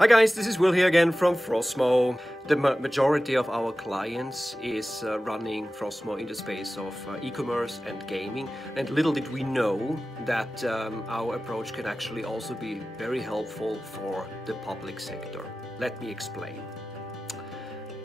Hi guys, this is Will here again from Frosmo. The ma majority of our clients is uh, running Frosmo in the space of uh, e-commerce and gaming and little did we know that um, our approach can actually also be very helpful for the public sector. Let me explain.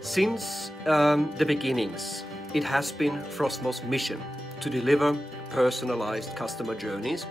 Since um, the beginnings, it has been Frosmo's mission to deliver personalized customer journeys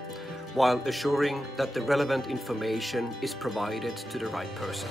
while assuring that the relevant information is provided to the right person.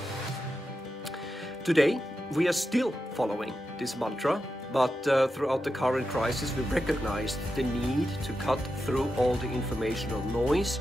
Today, we are still following this mantra, but uh, throughout the current crisis, we recognized the need to cut through all the informational noise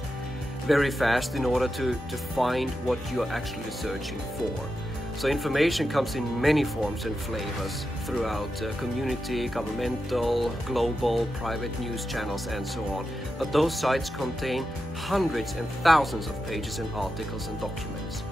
very fast in order to, to find what you are actually searching for. So information comes in many forms and flavors throughout uh, community, governmental, global, private news channels and so on. But those sites contain hundreds and thousands of pages and articles and documents.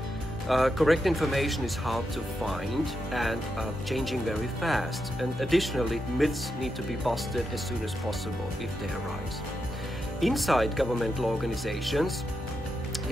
Uh, correct information is hard to find and uh, changing very fast. And additionally, myths need to be busted as soon as possible if they arise. Inside governmental organizations,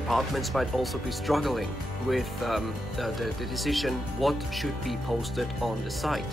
departments might also be struggling with um, the, the, the, decision what should be posted on the site,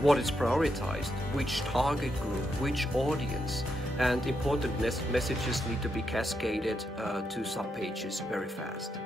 what is prioritized, which target group, which audience, and important messages need to be cascaded uh, to subpages very fast.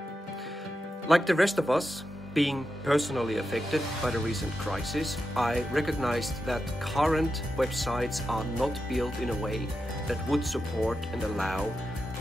Like the rest of us, being personally affected by the recent crisis, I recognized that current websites are not built in a way that would support and allow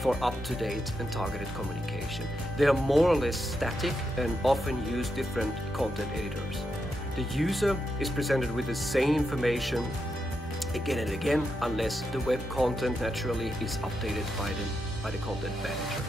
for up-to-date and targeted communication. They are more or less static and often use different content editors. The user is presented with the same information again and again unless the web content naturally is updated by the, by the content manager.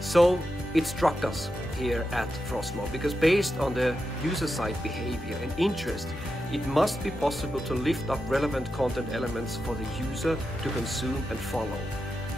So it struck us here at Frosmo because based on the user side behavior and interest, it must be possible to lift up relevant content elements for the user to consume and follow.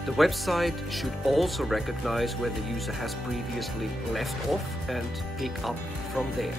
The website should also recognize where the user has previously left off and pick up from there.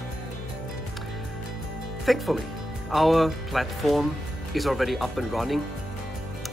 Thankfully, our platform is already up and running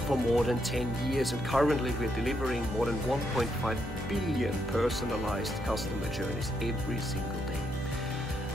for more than 10 years and currently we're delivering more than 1.5 billion personalized customer journeys every single day.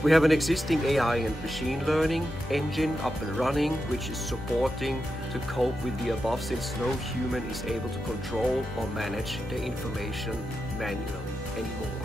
We have an existing AI and machine learning engine up and running, which is supporting to cope with the above since no human is able to control or manage the information manually anymore.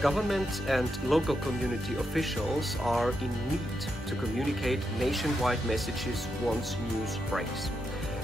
Government and local community officials are in need to communicate nationwide messages once news breaks.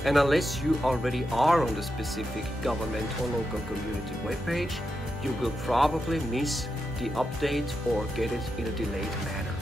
And unless you already are on the specific government or local community webpage, you will probably miss the update or get it in a delayed manner.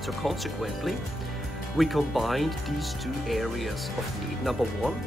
So consequently, we combined these two areas of need. Number one,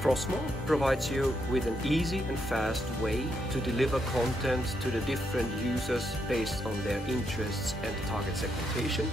Frosmo provides you with an easy and fast way to deliver content to the different users based on their interests and target segmentation.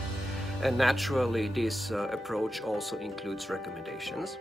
And naturally, this uh, approach also includes recommendations.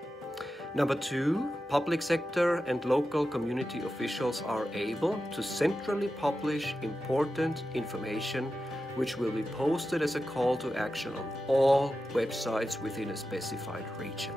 Number two, public sector and local community officials are able to centrally publish important information which will be posted as a call to action on all websites within a specified region.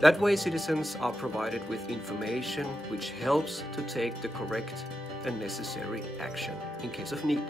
That way citizens are provided with information which helps to take the correct and necessary action in case of need.